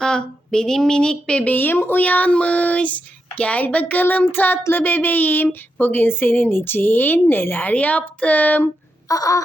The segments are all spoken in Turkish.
Ah, benim minik bebeğim uyanmış. Gel bakalım tatlı bebeğim. Bugün senin için neler yaptım? Aa,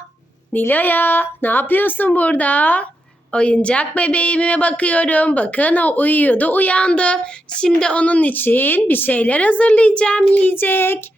Nilo'ya ne yapıyorsun burada? Oyuncak bebeğime bakıyorum. Bakın o uyuyordu, uyandı. Şimdi onun için bir şeyler hazırlayacağım yiyecek.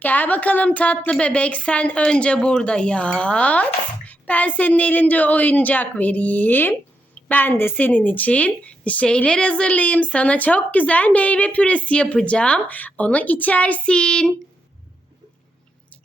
Gel bakalım tatlı bebek sen önce burada yat. Ben senin elinde oyuncak vereyim. Ben de senin için bir şeyler hazırlayayım. Sana çok güzel meyve püresi yapacağım. Onu içersin.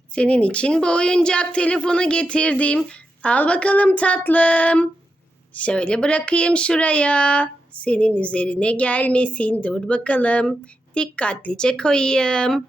Senin için bu oyuncak telefonu getirdim. Al bakalım tatlım. Şöyle bırakayım şuraya. Senin üzerine gelmesin. Dur bakalım. Dikkatlice koyayım.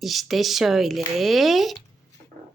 İşte şöyle.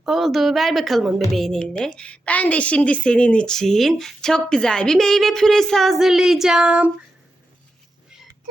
Oldu. Ver bakalım onu bebeğin eline. Ben de şimdi senin için çok güzel bir meyve püresi hazırlayacağım.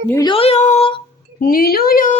Nilo'ya. Nilo'ya.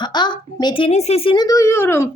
Aa, Mete'nin sesini duyuyorum.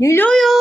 Nilo'ya.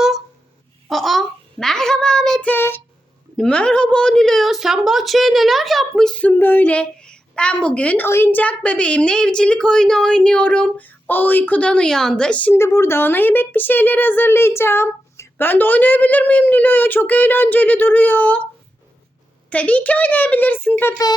Aa, merhaba Mete. Merhaba Nilo'ya. Sen bahçeye neler yapmışsın böyle? Ben bugün oyuncak bebeğimle evcilik oyunu oynuyorum. O uykudan uyandı. Şimdi burada ona yemek bir şeyler hazırlayacağım. Ben de oynayabilir miyim Nilo'ya? Çok eğlenceli duruyor. Tabii ki oynayabilirsin Pepe.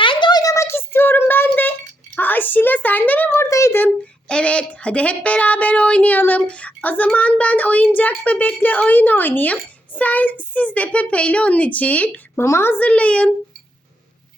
Ben de oynamak istiyorum ben de. Aa Şile sen de mi buradaydın? Evet hadi hep beraber oynayalım. O zaman ben oyuncak bebekle oyun oynayayım. Sen siz de Pepe ile onun için mama hazırlayın.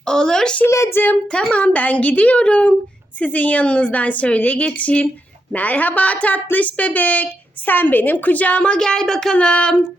Olur Şilacığım. Tamam ben gidiyorum. Sizin yanınızdan şöyle geçeyim. Merhaba tatlış bebek. Sen benim kucağıma gel bakalım.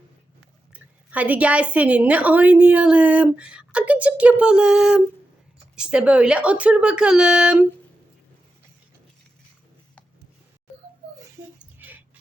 Hadi gel seninle oynayalım. Akıcık yapalım. İşte böyle otur bakalım.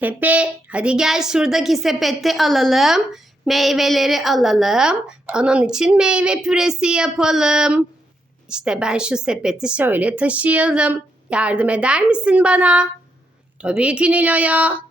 Pepe hadi gel şuradaki sepeti alalım. Meyveleri alalım. Onun için meyve püresi yapalım. İşte ben şu sepeti şöyle taşıyalım. Yardım eder misin bana? Tabii ki Nilo'ya.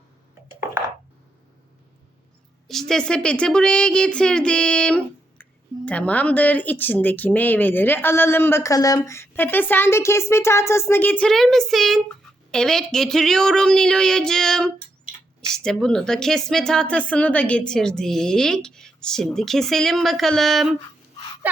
İşte sepeti buraya getirdim. Tamamdır. İçindeki meyveleri alalım bakalım. Pepe sen de kesme tahtasını getirir misin? Evet getiriyorum Nilo'yacığım. İşte bunu da kesme tahtasını da getirdik. Şimdi keselim bakalım.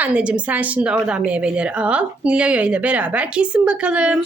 Anneciğim sen şimdi oradan meyveleri al. Nilo'ya ile beraber kesin bakalım.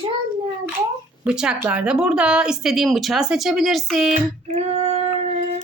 Bıçaklar da burada. İstediğin bıçağı seçebilirsin.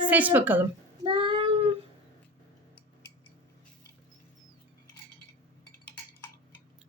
Seç bakalım.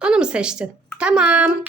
Onu mu seçtin? Tamam.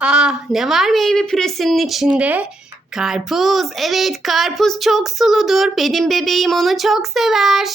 Ah ne var meyve püresinin içinde? Karpuz. Evet karpuz çok suludur. Benim bebeğim onu çok sever.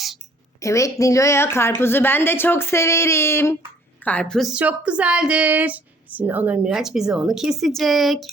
Evet Nilo'ya karpuzu ben de çok severim. Karpuz çok güzeldir. Şimdi Onur Miraç bize onu kesecek.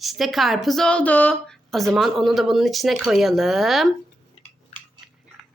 İşte karpuz oldu. O zaman onu da bunun içine koyalım.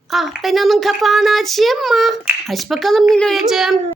Ah ben onun kapağını açayım mı? Aç bakalım Nilo'yacığım.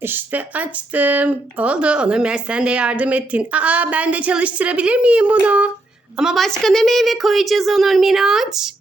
İşte açtım. Oldu. Ona Mer sen de yardım ettin. Aa ben de çalıştırabilir miyim bunu? Ama başka ne meyve koyacağız Onur Miraç?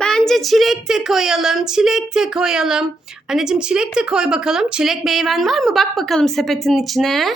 Bence çilek de koyalım. Çilek de koyalım. Anneciğim çilek de koy bakalım. Çilek meyven var mı? Bak bakalım sepetin içine.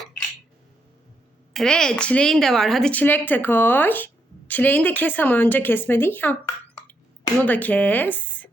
Evet çileğin de var. Hadi çilek de koy. Çileğini de kes ama önce kesmedin ya. Bunu da kes.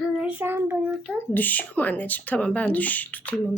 Anne sen bunu tut. Düşüyor mu anneciğim? Tamam ben düş tutayım onu.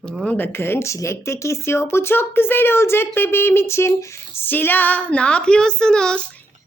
Hmm, bakın çilek de kesiyor. Bu çok güzel olacak bebeğim için. Şila ne yapıyorsunuz?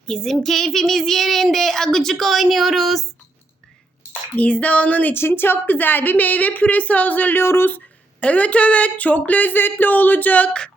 Bizim keyfimiz yerinde. Agucuk oynuyoruz. Biz de onun için çok güzel bir meyve püresi hazırlıyoruz. Evet evet çok lezzetli olacak.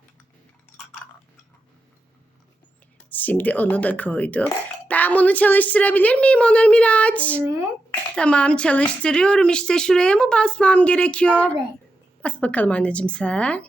Şimdi onu da koyduk. Ben bunu çalıştırabilir miyim Onur Miraç? Evet. Tamam çalıştırıyorum. İşte şuraya mı basmam gerekiyor? Evet. Bas bakalım anneciğim sen.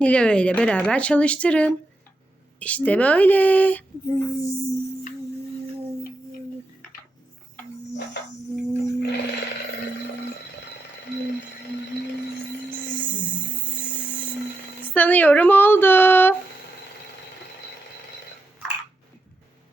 Nilova ile beraber çalıştırın. İşte böyle. Sanıyorum oldu.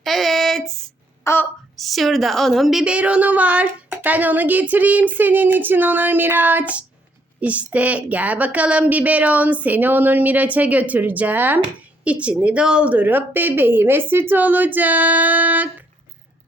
Evet. O şurada onun biberonu var. Ben onu getireyim senin için Onur Miraç. İşte gel bakalım biberon. Seni Onur Miraç'a götüreceğim. İçini doldurup bebeğime süt olacak.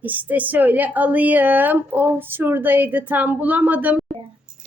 İşte şöyle alayım. Oh şuradaydı tam bulamadım.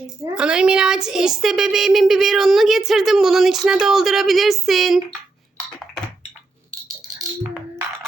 Onur Miraç işte bebeğimin biberonunu getirdim. Bunun içine doldurabilirsin.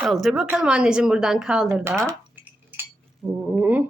Doldur bakalım anneciğim buradan kaldır da. Hmm.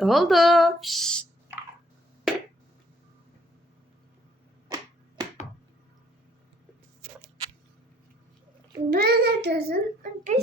Doldu. Şşt. Böyle dursun.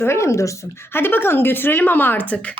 Böyle mi dursun? Hadi bakalım götürelim ama artık.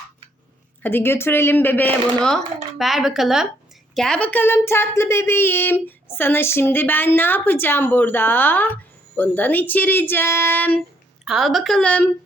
Hadi götürelim bebeğe bunu. Ver bakalım. Gel bakalım tatlı bebeğim. Sana şimdi ben ne yapacağım burada? Bundan içireceğim. Al bakalım.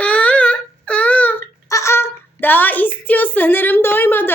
Aa, aa, aa, daha istiyor sanırım doymadı.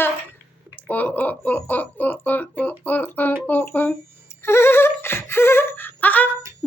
Aa,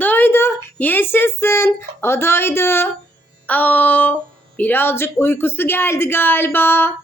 doydu. Yaşasın. O doydu. Aa, birazcık uykusu geldi galiba.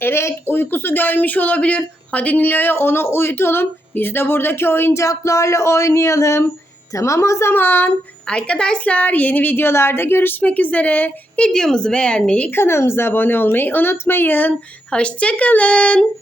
Evet uykusu gelmiş olabilir. Hadi Nilo'ya onu uyutalım. Biz de buradaki oyuncaklarla oynayalım. Tamam o zaman. Arkadaşlar yeni videolarda görüşmek üzere. Videomuzu beğenmeyi, kanalımıza abone olmayı unutmayın. Hoşçakalın.